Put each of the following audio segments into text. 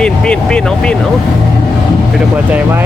ปีนปีนปีนน้องปีนเอาเป็นหัวใจไว้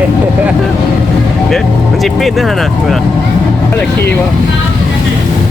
เดี๋ยวมันสิปีนนะฮะนะมันน่ะอะไรขี่วะ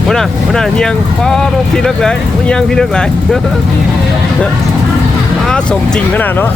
มันน่ะมันน่ะเนียงป้อลงพี่เลิกเลยมันเนียงพี่เลิกเลยอ้าสมจริงขนาดเนาะ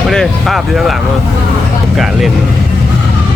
ไม่ได้ภาพที่ข้างหลังว่าการเล่น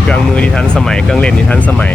เครื่องมือที่ทันสมัยเครื่องเล่นที่ทันสมัย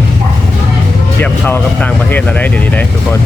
เทียบเท่ากับต่างประเทศเราได้เดี๋ยวนี้ได้ทุกคน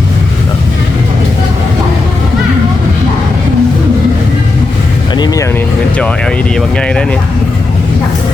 นาะอันนี้มีอย่างนี้เป็นจอ LED บางไงได้นี่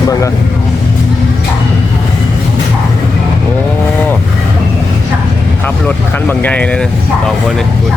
เบิ่งกันโอ้ขับรถคันบางไงเลยนะสองคนนี่คุณ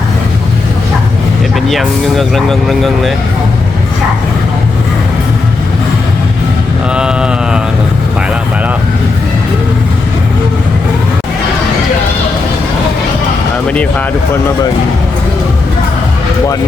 เห็นเป็นเอียังเงงเงงเงงเงงเงงเลยอ่าไปแล้วไปแล้วอ่าวันนี้พาทุกคนมาเบิ่งบอล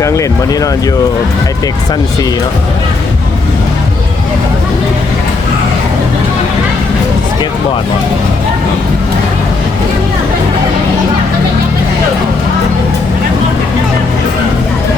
เครื่องเล่นวันนี้นาะอยู่ไฮเทคซันซีเนาะสเก็ตบอร์ดบ่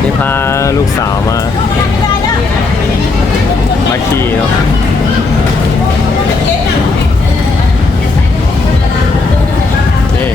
นี่พาลูกสาวมา มาขี่เนาะนี่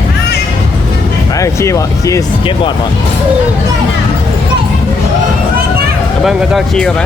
ไปขี่บ่ขี่สเก็ตบอร์ดบ่เอ เบิ้งก็ต้องขี่กันไหม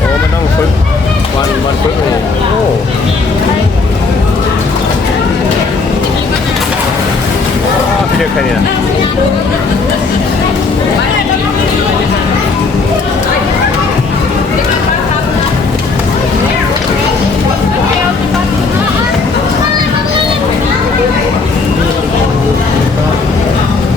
โอ้มันต้องฝึกวันวันฝึกเลย โอ้ว้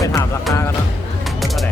ไปถามราคากันเนาะมันเท่าไหร่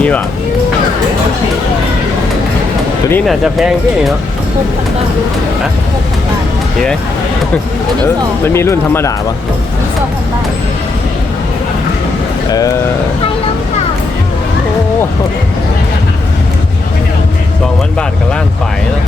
นี่ว่ะตัวนี้น่าจะแพงพี่เนาะฮะดีไหมเออมันมีรุ่นธรรมดาปะเออโอ้ สองพันบาทกับล้านฝ่ายนะ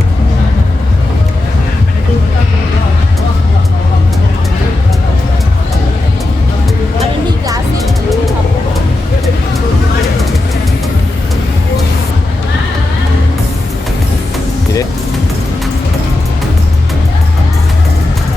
ดีดิ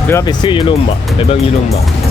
หรือว่าไปซื้อยูรุมบ่ไปเบิ่งยูรุมบ่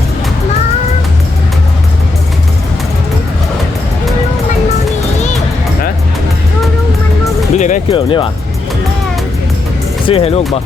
รู้จักได้เกือบนี่ป่ะซื้อให้ลูกป่ะ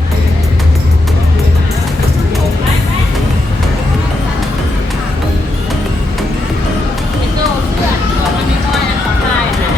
ไอ้โจ้เสื้อตัวมันไม่ค่อยนะขอทายนะ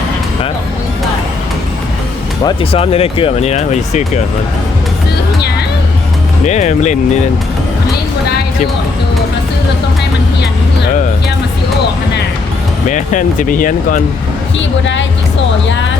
ฮะตกมือก่อนว่าจิกซ้อมจะได้เกือบอันนี้นะว่าจะซื้อเกือบมันซื้อที่หยังนี่มันเล่นนี่นั่นมันเล่นบ่ได้โดโดมาซื้อเราต้องให้มันเหียนเพื่อเออเที่ยวมาซิโอขนาดแม่นจะไปเฮียนก่อนขี้บ่ได้จิกโซยาลูกเที่ยว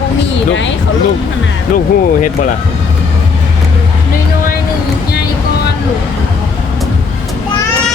บ่มีลูกได้เขาลูลุกกขนาดลูกหู้เฮ็ดบ่ล่ะน้อยๆหนึงใหญ่ก่อนลูก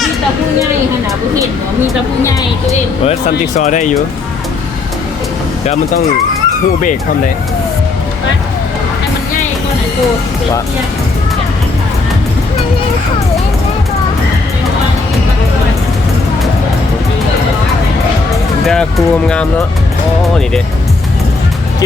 มีแต่ผู้ใหญ่ขนาดบ่เห็นบ่มีแต่ผู้ใหญ่ตัวเองเออซัมจิกซอว์ได้อยู่แต่มันต้องหู้เบรกทำได้ ไปให้มันใหญ่ก่อนน่ะโตเป็นวะเที่ยงเดี๋ยวครูงามๆเนาะอ๋อนี่เด้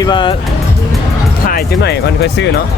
คิดว่าถ่ายจังไหนก่อนค่อยซื้อเนาะ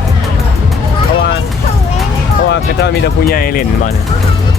เพราะว่าเพราะว่าเขาเจ้ามีแต่ผู้ใหญ่เล่นมาเนี่ย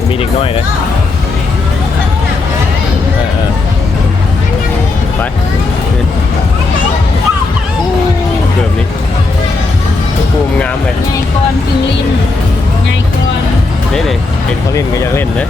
มีเด็กน้อยเลยเออเออไปนี่เกือบนี้ภูมิงามเลยใหญ่ก่อนจึงลิ้นใหญ่ก่อนนี่นี่เห็นเขาเล่นก็อยากเล่นนะ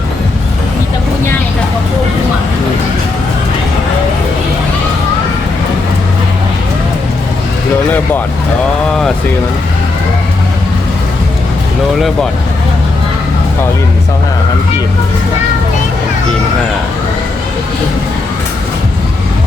มีแต่ผู้ใหญ่แต่ก็ผู้หัว โรลเลอร์บอร์ดอ๋อซื้อมันโรลเลอร์บอร์ดขอลินเศร้าห้าพันกีบกีบห้า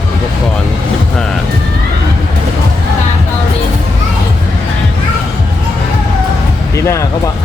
อุปกรณ์สิบห้ารินทีหน้าเขาบอก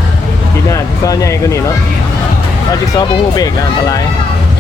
ทีหน้าที่ซ้อใหญ่กว่านี่เนาะเอาจิ๊กซอว์บูฮูเบรกนะอันตราย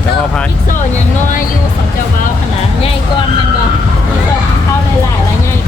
แต่พอพายจิ๊กโซยังน้อยอยู่สองเจ้าเบาขนาดใหญ่ก้อนมันบ่จิ๊ก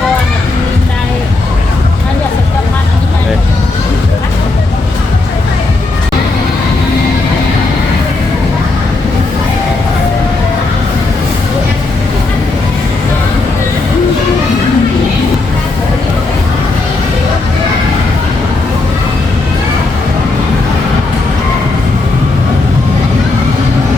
ก้อนน่ะลิ้นได้อันเดียวสักกับพันอันนี้ไป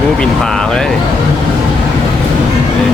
ผู้บินผามาแล้วนี่นี่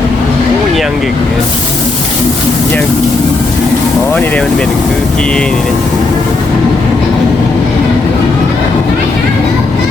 ผู้ยังดิกยังอ๋อนี่เนี่ยมันเป็นคือกีนี่เนี่ย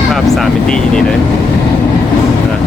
ภาพสามมิตินี่เลยนะ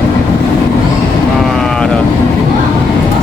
อ่าเถอะ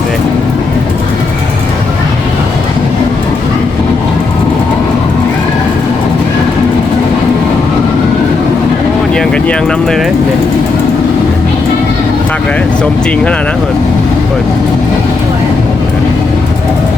เนี่ยโอ้เนียงกันเนียงนำเลยเลยเนี่ย สมจริงขนาดนั้นเปิดเปิด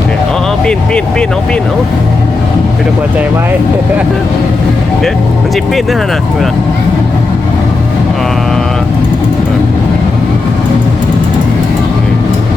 เนี่ยอ๋ออ๋อปีนปีนปีนเอาปีนเอาเป็นหัวใจไว้เดี๋ยวมันจะปีนนะฮะนะเวลาอ่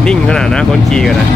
นิ่งขนาดนะคนขี่กันนะ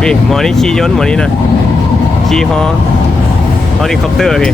พี่หมอนี่ขี่ยนต์หมอนี่นะขี่ฮอเฮลิคอปเตอร์พี่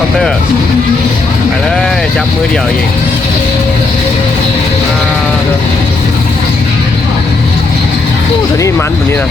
เฮลิคอปเตอร์ไปเลยจับมือเดียวอีกอ่าเดี๋ยวโอ้ตัวนี้มันตัวนี้นะ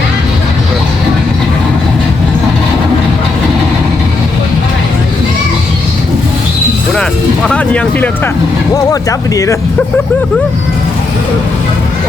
คุณน่ะว้าเนียงพี่เล็กแท้ว้าว้าจับไปดีเลย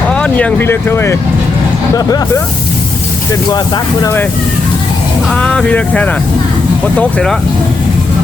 ว้าเนียงพี่เล็กเท่าไหร่เป็นวัวซักคุณนะเว้ยอ้าพี่เล็กแท้น่ะพอตกเสร็จแล้ว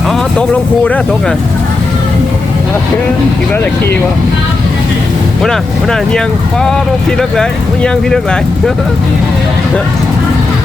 อ๋อตกลงคูนะตกอะคิดว่าจะขี่วะวันน่ะวันน่ะเนียงป้อลงพี่เล็กเลยเนียงพี่เล็กเลย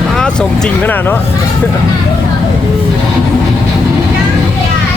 อ้าสมจริงขนาดเนาะ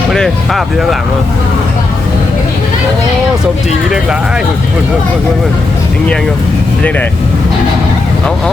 ไม่ได้ภาพที่ข้างหลังเลยโอ้สมจริงพี่เล็กหลายฝุ่นฝุ่นฝุ่นฝุ่นฝุ่นยังเงียงอยู่เป็นยังไงเอาเอา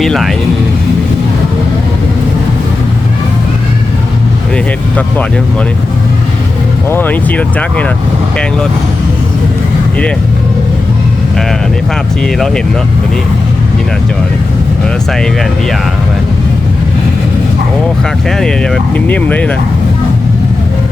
มีหลายนี่นี่เฮ็ดตัดปอดอยู่หมหมอนี่โอ้นี่ขี่รถจักรนี่นะแกงรถนี่เด้อ่าในภาพที่เราเห็นเนาะตัวนี้นี่หน้าจอนี่เราใส่แว่น VR เข้าไปโอ้คักแค่นี่อย่าแบบนิ่มๆเลยนะ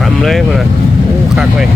ทำเลยพุ่นน่ะโอ้คักเว้ย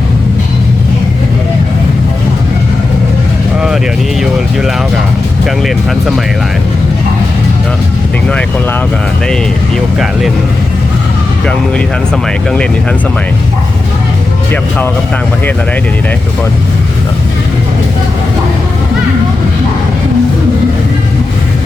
เออเดี๋ยวนี้อยู่อยู่ลาวกับเครื่องเล่นทันสมัยหลาย เนาะเด็กน้อยคนลาวก็ได้มีโอกาสเล่นเครื่องมือที่ทันสมัยเครื่องเล่นที่ทันสมัย เทียบเท่ากับต่างประเทศเราได้เดี๋ยวนี้ได้ทุกคน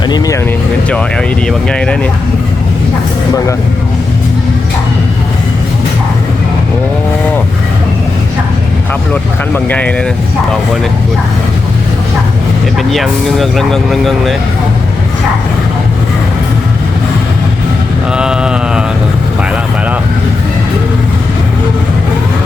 อันนี้มีอย่างนี้เป็นจอ LED บางใหญ่เลยนี่เบิ่งก่อนโอ้ขับรถคันบางใหญ่เลยนะสองคนนี่กุดเห็นเป็นยังเงงเงงเงงเงงเงงเลย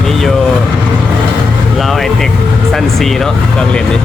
นี่อยู่ลาวไอเทคสั้นซีเนาะเครื่องเล่นนี่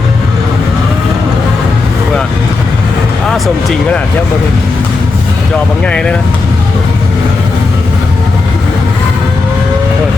ว่าอ้าสมจริงขนาดเจ้าบนจอบางไงเลยนะโอ้ย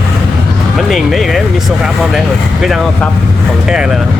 มันหนิ่งได้อีกเลยมันมีโซกราพร้อมแล้วเลยก็ยังเอาครับของแท้เลยนะ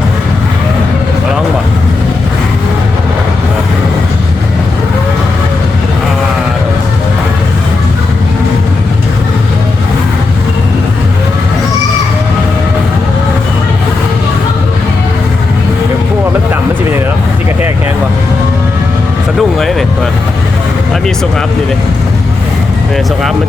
มาลองก่อน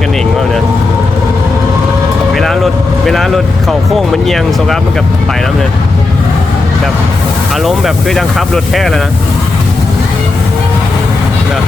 กันกระหนิ่งมาเนี่ยเวลารถเวลารถเข่าโค้งมันเอียงโซกับมันกับไปน้ำเนี่ยแบบอารมณ์แบบคือดังขับรถแท้เลยนะนะ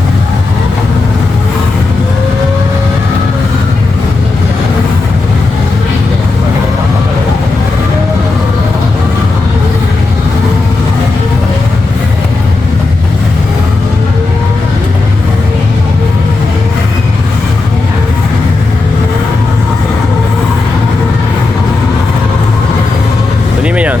ตัวนี้ไม่ยัง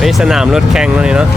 นี่สนามรถแข่งแล้วนี่เนาะ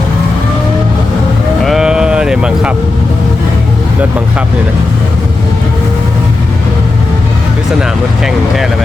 เออเนี่ยบังคับ รถบังคับนี่นะคือสนามรถแข่งแท้เลยไหม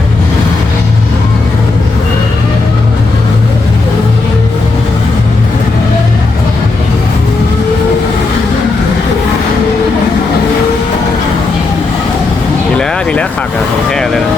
ทีแล้วทีแล้วขักอะของแท้เลยนะ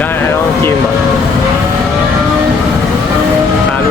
ได้ไอ้น้องกินบ่พาลูก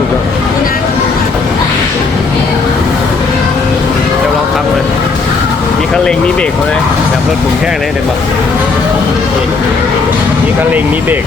เนาะเดี๋ยวลองขับเลยมีคันเร่งมีเบรกไหมแบบรถผมแค่เลยเดี๋ยวบอกมีคันเร่งมีเบรก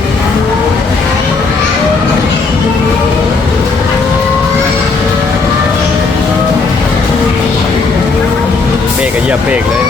เบรกก็เหยียบเบรกเลย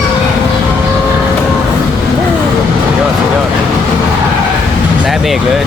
ยอดยอดแตะเบรกเลย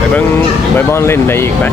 ไปเบิ้งไปบอลเล่นได้อีกไหม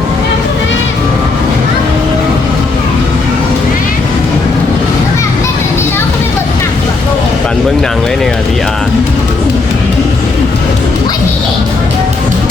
ปั่นเบิ้งหนังเลยเนี่ย VR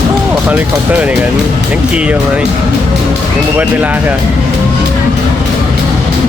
โอ้เฮลิคอปเตอร์นี่กันยังขี่อยู่มานี่ยังบ่เบิดเวลาเถอะ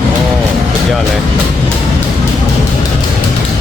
โอ้สุดยอดเลย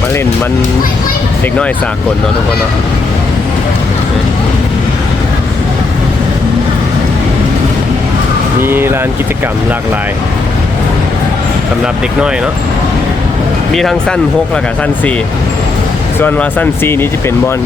มาเล่นมันเด็กน้อยสากลเนาะทุกคนเนาะ มีลานกิจกรรมหลากหลายสำหรับเด็กน้อยเนาะมีทั้งสั้น6แล้วก็สั้น4ส่วนว่าสั้น4นี้จะเป็นบอล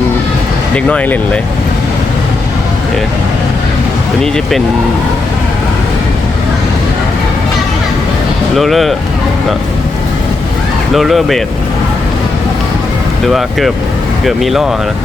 เด็กน้อยเล่นเลยเตัวนี้จะเป็นโรลเลอร์เนะโรลเลอร์เบดหรือว่าเกือบเกือบมีล้อนะ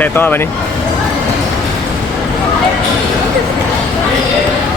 ส่ต่อไปนี่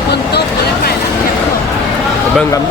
คนโต๊ะแล้วไปแล้วแถวเบิ่งกัน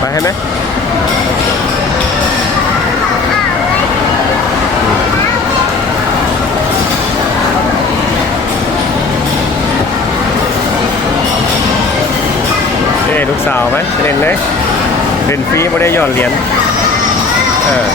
ไปให้ไหมเอ้ลูกสาวไหมเล่นเลย เล่นฟรีไม่ได้ย่อนเหรียญเออ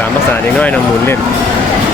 ตามภาษาเด็กน้อยนำหมุนเล่น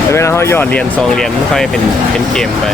แล้วเวลาเขาหยอดเหรียญซองเหรียญมันค่อยเป็นเป็นเกมไป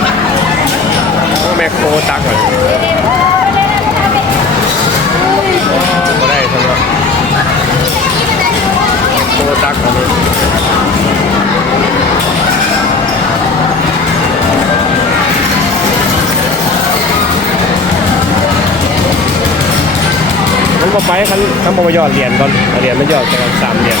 ยอดเหรียญก่อนเหรียญมันหยอดกันสามเหรียญ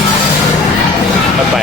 แล้วไป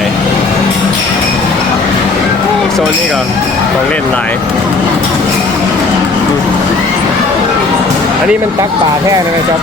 โซนนี้ก็ของเล่นหลายอันนี้มันตักป่าแท้นะจ๊อบ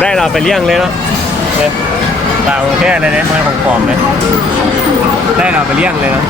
ได้เราไปเลี้ยงเลยเนาะเนี่ยตาของแท้เลยเนี่ยมันของปลอมเลยได้เราไปเลี้ยงเลยเนาะ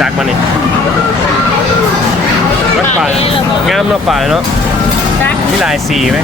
จักมันนี่วัดป่างามเนาะป่าเนาะ มีหลายสีไหม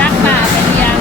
ตักปากเป็นยัง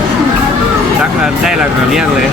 ตักเราได้เราไปเลี้ยงเลย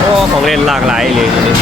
โอ้ของเล่นหลากหลายเลยอันนี้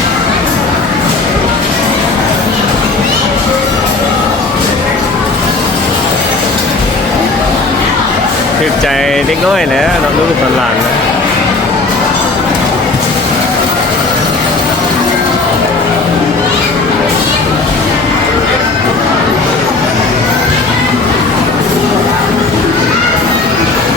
ถึกใจเด็กน้อยแหล้วน้องลูกคนหลานนะ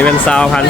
ี่เป็นซาวพัน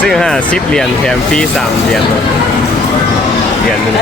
ซื้อห้าสิบเหรียญแถมฟรีสามเหรียญเนาะเหรียญหนึง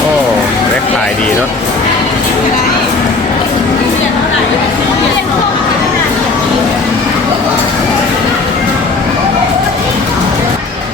โอ้ได้ขายดีเนาะ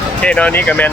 โอเคเนาะนี่ก็เป็น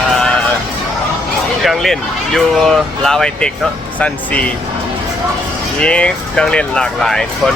อ่าเครื่องเล่นอยู่ลาวไอเทคเนาะซันซีนี่เครื่องเล่นหลากหลายคน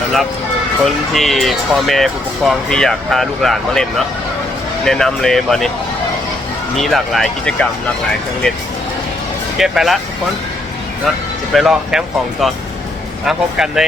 สำหรับคนที่พ่อแม่ผู้ปกครองที่อยากพาลูกหลานมาเล่นเนาะแนะนำเลยวันนี้มีหลากหลายกิจกรรมหลากหลายเครื่องเล่นโอเคไปละทุกคนเนาะจะไปรอแคมป์ของต่ออะพบกันใน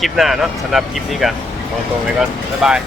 คลิปหน้าเนาะสำหรับคลิปนี้กันขอตัวไปก่อนบ๊ายบาย